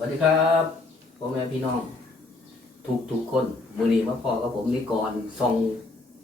วัสดีครับพ่อแม่พี่น้อง ทุกทุกคนมือนี้มาพอกับผมนี่ก่อนซอง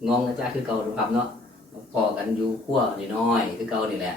งองอาจารย์คือเก่านะครับเนาะมาพอกันอยู่ขั้วน,น้อยคือเก่านี่แหละ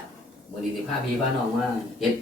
มือนี้สิพาพี่พาน้องมาเฮ็ด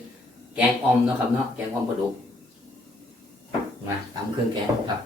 แกงอ่อมเนาะครับเนาะแกงอ่อมปลาดุกมาตำเครื่องแกงครับ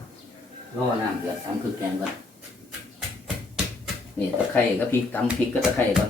รอน้ำเดือดตำเครื่องแกงก่อนนี่ตะไคร้ก็พริกตำพริกก็ตะไคร้ก่อน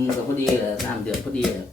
ำก็พอดีเลยสามเดือนพอดีเลย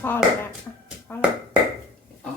พอแล้วนะอะพอแล้ว เอา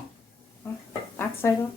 อะตักใส่รถ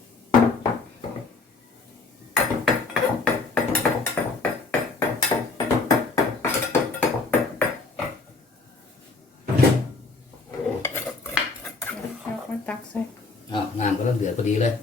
เอาเอาตักใส่ เอาน้ำก็เริ่มเดือดพอดีเลย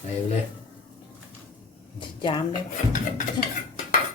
ใส่ไปเลยจามเลย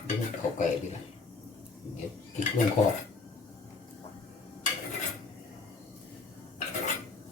เดี๋ยวเข้าไก่ดีนะเดี๋ยวพริกลงคอ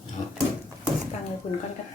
เอาตั้งไว้คุณก่อนกัน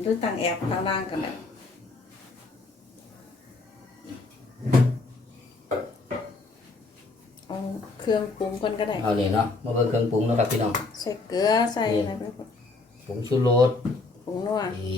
หรือตั้งแอบข้างล่างกันแหละเอาเครื่องปรุงก่อนก็ได้ เอาเนี่ยเนาะมาเบิ่งเครื่องปรุงแล้วครับพี่น้อง ใส่เกลือใส่อะไรไปก่อน ผงชูรสปรุงนัวอี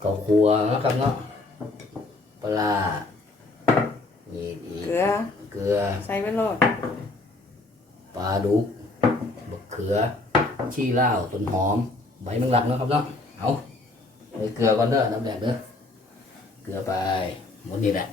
เกาคัวนะครับเนาะปลาร้าอีอีเกลือ เกลือ ใส่ไปโลดปลาดุกบกเขือ ชี้เหล้าต้นหอม ใบแมงลักเนาะครับเนาะเอาใส่เกลือก่อนเด้อน้ำแดงเด้อเกลือไปหมดนี่แหละ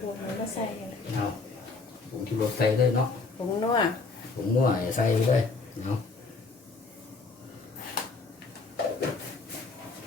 ปรุงแล้วก็ใส่กันเลยเอาผงที่รสใส่เลยเนาะปรุงนัวผงนัวใส่เลย เอา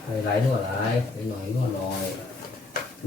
ใส่หลายนัวหลายใส่หน่อยนัวหน่อย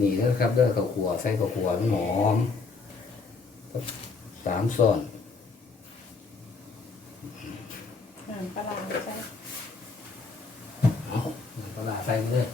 นี่นะครับเด้อข้าวขัวใส่ข้าวขัวน้ำหอมสามส่วนน้ำปลาร้าใส่เอาน้ำปลาร้าใส่ไปเลย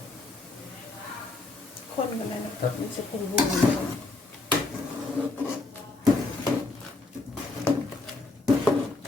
คนกันเลยนะครับมันจะเป็นบุญ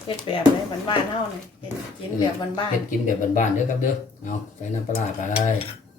เฮ็ดแบบไหนบ้านๆเฮาเลยเฮ็ดกินแบบบ้านเฮ็ดกินแบบบ้านๆเด้อครับเด้อเอาใส่น้ำปลาร้าก็ได้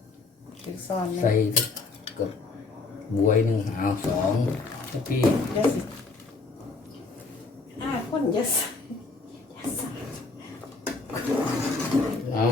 ๆคือซ้อนเนี่ยใส่กับบวยหนึ่งเอาสองพี่เดี๋ยวสิอ่าคนอย่าใส่อย่าใส่เอา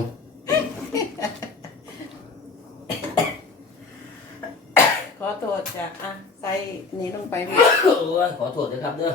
ขอโทษจ้ะอะใส่นี่ลงไปโอ้ยขอโทษด้วยครับเด้อ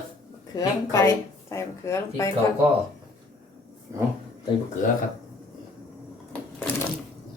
เขือลงไป ใส่มะเขือลงที่ไปเขาก่อนก็เอาใส่มะเขือครับ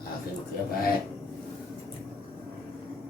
เอาใส่มะเขือไป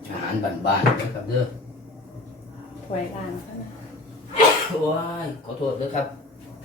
อาหารบ้านๆนะครับเด้อถ้วยล้างซะนะโอ้ยขอโทษด้วยครับ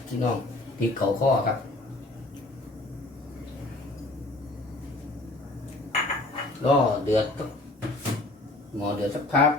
พี่น้องพริกเขาข้อครับ รอเดือดสักหมอเดือดสักพัก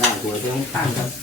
น้ำตัวเรื่องข้างครับ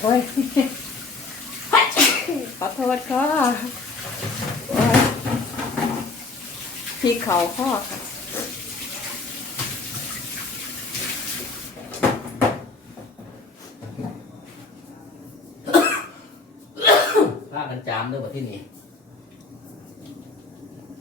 โอ้ยขอโทษค่ะพี่เขาข้อค่ะผ้ากันจามด้อมาที่นี่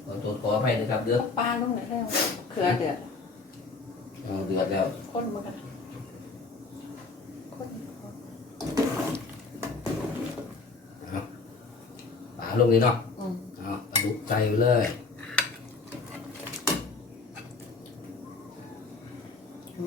ขอโทษขออภัยนะครับเด้อป้าลงไหนแล้วเขือเดือดเอาเดือดแล้วคนมากันคนปลาลงนี่เนาะอืมเอาปลาดุกใส่ไปเลย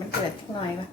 มันเดือดสักหน่อยวะ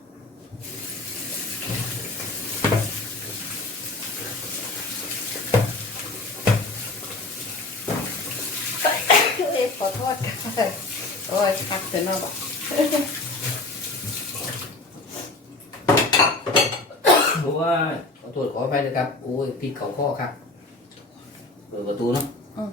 เอ้ย ขอโทษค่ะโอ้ยพักเถอะเนาะโอ้ยขอโทษขอไปเลยครับ โอ้ยพี่เขาข้อครับเปิดประตูเนาะอืม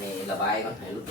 นี่ระบายก่อนให้ลูกเ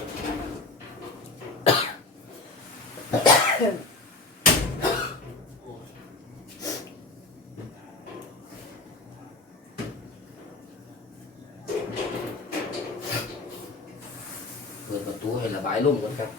ปิดประตูให้ระบายลงก่อนครับ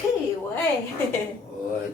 เฮ้ยเว้ยโอ้ย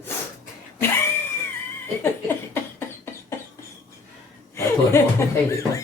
ขอโทษขอให้ด้วย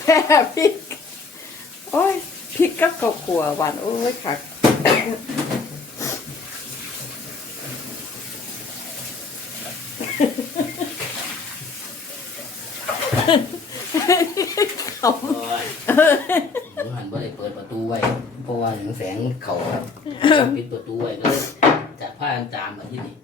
แพ้พริก โอ้ยพริกกับข้าวขัวหวาน โอ้ยค่ะ เขาโอ้ยผมหันบ่ได้เปิดประตูไว้ เพราะว่าหนังแสงมันเข้าครับปิดประตูไว้ก็เลยจะผ้าอันจามมาที่นี่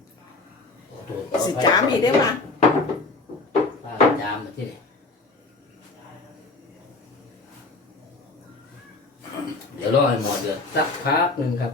ขอโทษขอสิอภัยจามอีกได้ปะผ้าอันจามมาที่นี่เดี๋ยวรอให้หมอเดือดสักพักหนึ่งครับ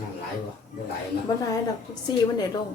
น้ำไหลวะบ่ไหลเนาะบ่ได้ดอกทุกซี่มันได้ลง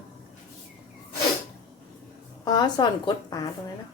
อ๋อสอนกดปลาตรงนั้นนะ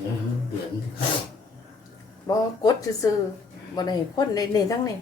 อืมเดือดมันสิเข้าบ่กดซื่อๆบ่ได้พ่นในนี่ทั้งนี้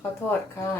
ขอโทษค่ะ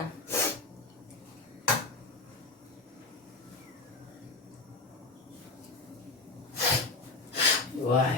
ว้าย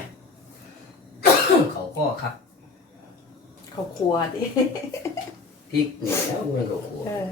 เขาก็ครับ เขาครัวดิพริกนี่แล้วมันก็โอ้โหเออ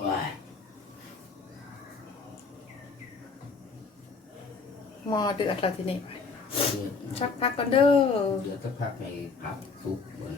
ว้าย หมอ เดือดแล้วทีนี้เดือดชักพักกันเด้อเดือดสักพักให้ผักสุกก่อน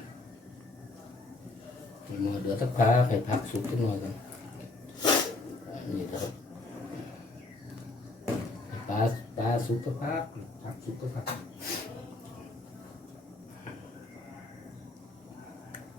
ให้หมอเดือดสักพักให้ผักสุกสักหน่อยกันอันนี่ครับให้ปลาปลาสุกสักพักผักสุกสักพัก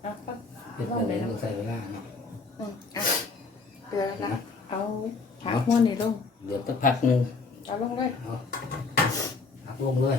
เอาก่อนเป็นแบบนี้ต้องใส่เวลาเนาะอืมอะเดือดแล้วนะเอาผักม้วนนี่ลงเดือดสักพักหนึ่ง เอาลงเลยเอาผักลงเลย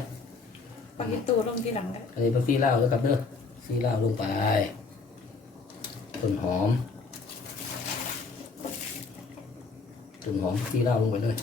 ปากิตูลงที่หลังได้อันนี้เป็นซีเหล้าแล้วครับเด้อซีเหล้าลงไปต้นหอมต้นหอมซีเหล้าลงไปเลย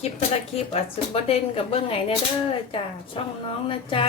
คลิปแต่ละคลิปอาจจะบ่เด่นกับเบื้องไงเนี่ยเด้อจ้าช่องน้องนะจ้า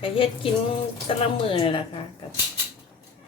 ก็เฮ็ดกินแตะละมือนี่แหละค่ะกับ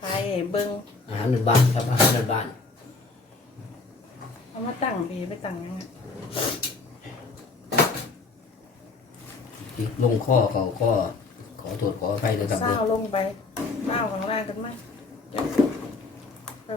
ไปให้เบิ่งอาหารบ้านๆครับอาหารบ้านเอามาตั้งพี่ไปตั้งยังไงๆพริกลงข้อเขาข้อขอโทษขออภัยด้วยครับเศเด้ร้าอลงไปเศร้าข้างล่างกันมา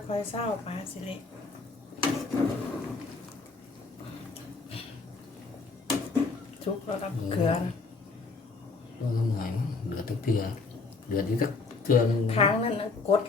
ค่อยๆเศร้าปลาสิเล็กชุกแล้วรับเขือน ว่าทำไงมั้งเหลือตักเทือเหลือที่ตักเทือหนึงครั้งนั้นนะกด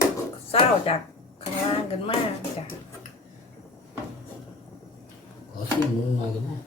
เศร้าจากข้างล่างกันมากจ้ะขอซิมมือหน่อยกันนะ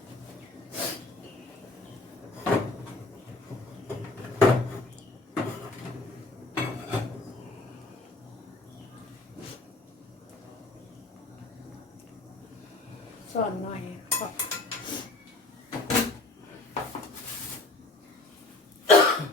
สอนหน่อยขอ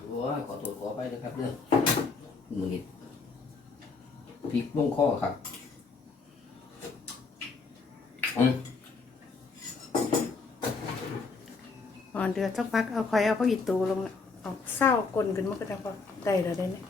โอ้ยข อโทษขออภัยด้วยครับเด้อมือนี้พริกลงข้อครับอืมอ่อนเดือดสักพักเอาคอยเอาพวกอีตูลงน่ะเอาเศร้ากลนขึ้นมันก็จะพอได้แล้วได้เนี่ย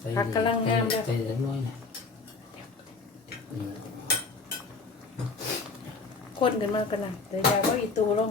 ใส่ผักกำลังงามเลยใส่เล็กน้อยนะอืมก้นขึ้นมากันนะเดี๋ยวยายพวกอีตูลง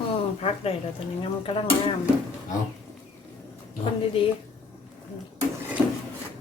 อืมพักได้แล้วตอนนี้งามมันกำลังงามเอา คนดีๆอืม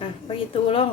อะพวกอีตูลง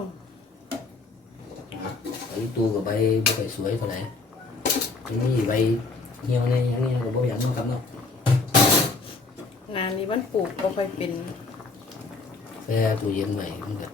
อะใบตูกับใบบ่ค่อยสวยเท่าไหร่มันมีใบเหี่ยวในอย่างนี้ก็บ่อย่างเนาะครับเนาะงานนี้มันปลูกบ่ค่อยเป็นแช่ตู้เย็นไว้มันก็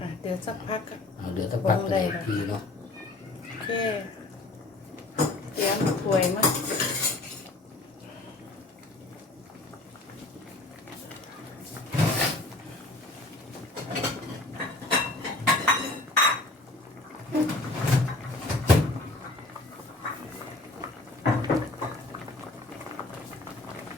อะเดี๋ยวสักพักก็เอาเดือดสักพักวางก็ได้ได้ค่ะทีเนาะ โอเค เตรียมถ้วยมาก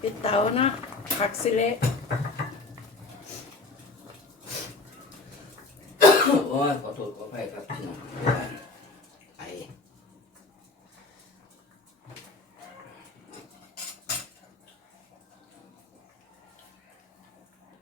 ปิดเตานะผักสิเละ โอ้ยขอโทษขออภัยครับพี่น้องไอ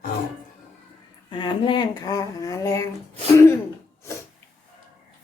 เอา อาหาร แรงค่ะ อาหารแรง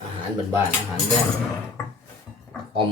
อาหารบ้านๆอาหารแรกอม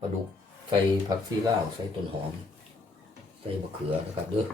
ปลาดุกใส่ผักซีลาวใส่ต้นหอม ใส่มะเขือนะครับเด้อ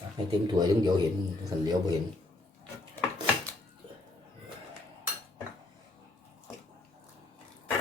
ตักให้เต็มถ้วยถึงเดียวเห็นสันเลี้ยวบ่เห็น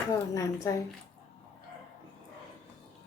ก็น้ำใจ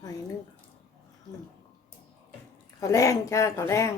หอยนึงอืม ขาวแรงจ้าขาวแรง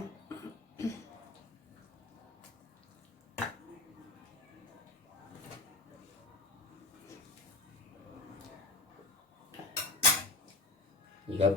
นี่ครับ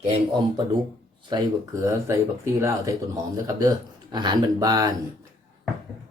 แกงอมปลาดุก ใส่บะเขือ ใส่บักซี่ลาวใส่ต้นหอมนะครับ เด้อ อาหารบ้าน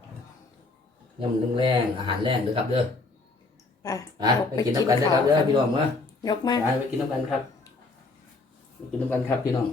ๆยำแรงๆอาหารแรงเด้อครับ เด้อ ไปอะไปกินน้ำกันนะครับเด้อพี่น้องมายกมาไปไปกินน้ำกันครับไป กินน้ำกันครับพี่น้อง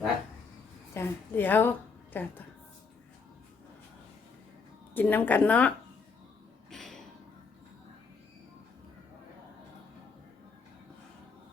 ไปจ้าเดี๋ยวจ้าต่อกินน้ำกันเนาะ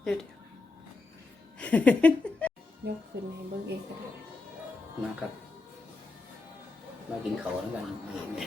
เดี๋ยวเดี๋ยวยกขึ้นให้เบิ่งเองก็ได้มาครับ มากินเขาวน้ำกันนี่นี่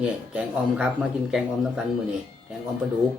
นี่แกงออมครับ มากินแกงออมน้ำกันมื้อนี้แกงออมปลาดุก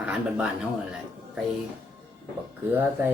อาหารบ้านๆเฮานั่นแหละใส่บักเขือใส่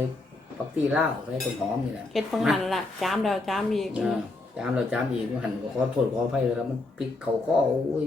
ผักตี้ลาวใส่ต้นหอมนี่แหละเฮ็ดฟังหันละจามแล้วจามอีกอ่าจามเราจามอีกมันหันก็ขอโทษขออภัยเลยครับมันพลิกเขาข้อโอ้ย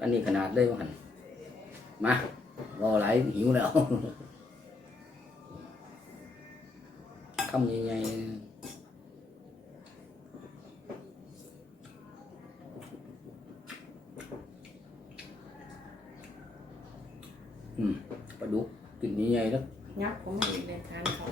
อันนี้ขนาดเลยมันหันมารอหลายหิวแล้ว คำใหญ่ๆอืมปลา ดุกกินใหญ่ๆแล้วยับผมอีกในทานเขา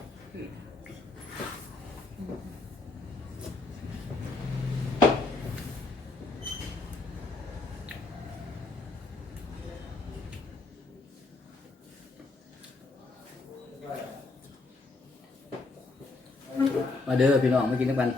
มาเด้อพี่น้องมากินน้ำกัน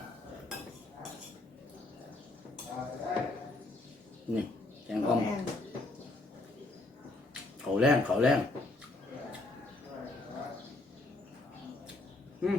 นี่แกงอ่อมเขาแรงเขาแรงอืม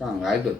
ตั้งหลายจุด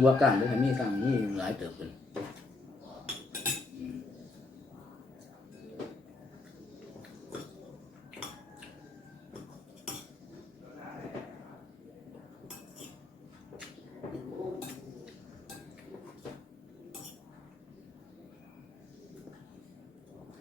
มีว่ากลางด้วยมีกลางมีหลายเติบเลย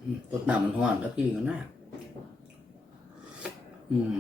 อืมรดน้ำมันห้อนแล้วพี่ก็น่าอืม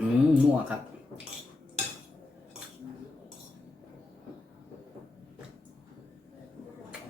อืมนัวครับ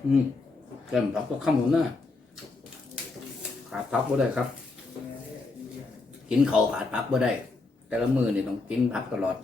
อืมแก้มพับก็ข้ามหัวหน้าขาดพับบ่ได้ครับ กินเขาขาดพับบ่ได้ แต่ละมือนี่ต้องกินพับตลอด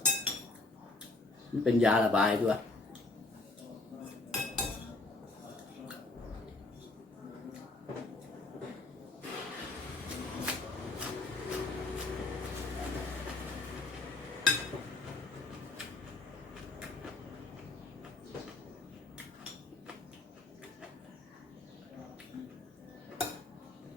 มันเป็นยาระบายด้วย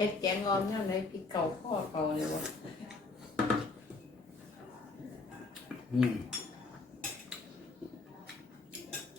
เอ็ดแกงออมเนี่ยในพริกเก่าข้อเก่าเลยวะอืม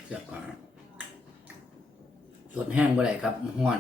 เสียบก่อนสดแห้งบ่ได้ครับห่อน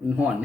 มันห่อน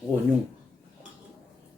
โอ้ยุ่ง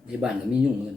ในบ้านก็มียุ่งเหมือน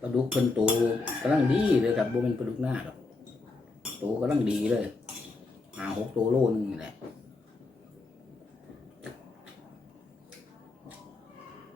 ปลาดุกเป็นโตกำลังดีเลยครับบ่เป็นปลาดุกหน้าหรอกโตกำลังดีเลยหาหกโตโลนึงนี่แหละ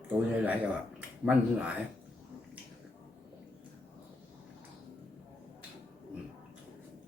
โตใหญ่หลายกับว่ามันหลาย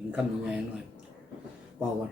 กินคำยังไงหน่อยเป่าก่อน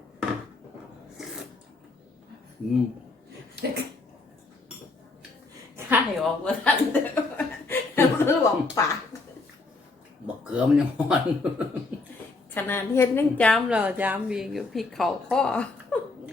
อืมข้ายออกมาทันเด้อมันหลวมปากบอกเกลือมันยังอ่อนขนาดเฮ็ดยังจามเราจามอีกอยู่พริกเข่าข้อ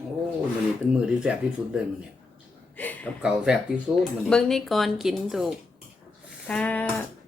โอ้มันนี่เป็นมือที่แสบที่สุดเลยมันเนี่ยกับเก่าแสบที่สุดมันนี่เบิ่งนี่ก่อนกินถูก ถ้า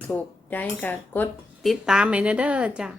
ถูกใจก็กดติดตามให้เด้อจ้ะ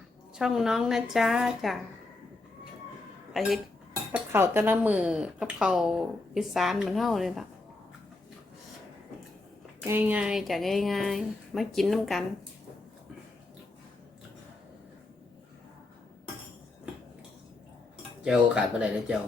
ช่องน้องนะจ้าจ้ะไอ้เฮ็ดกับเขาตะละมือกับเขาอีสานมันเท่าเลยล่ะ ง่ายๆจ้ะง่ายๆมากินน้ำกันเจ้าขาดไปไหนเลยเจ้า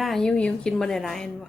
ลาหิวหิวกินบ่ได้หลายอันบ่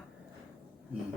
อืม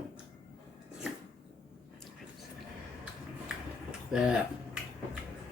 แต่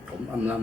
ผมอำลำ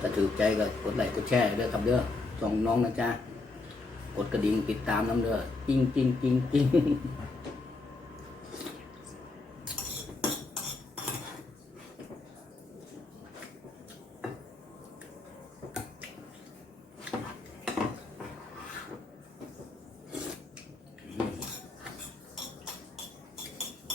ถ้าถือใจก็กดไลค์กดแชร์เด้อครับเด้อส่องน้องนะจ๊ะ กดกระดิ่งติดตามน้ำเด้อจริงจริงจริงจริง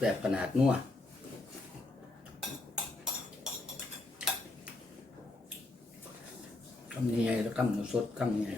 แบบขนาดนัวคำนี้ไงแล้วคำหมูสดคำนี้ไง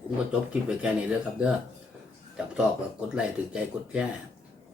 ผมก็จบคลิปไปแค่นี้เด้อครับเด้อจับตอกกดไลค์ถึงใจกดแชร์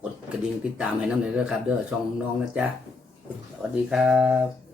กดกระดิ่งติดตามให้น้ำเลยเด้อครับเด้อช่องน้องนะจ๊ะสวัสดีครับ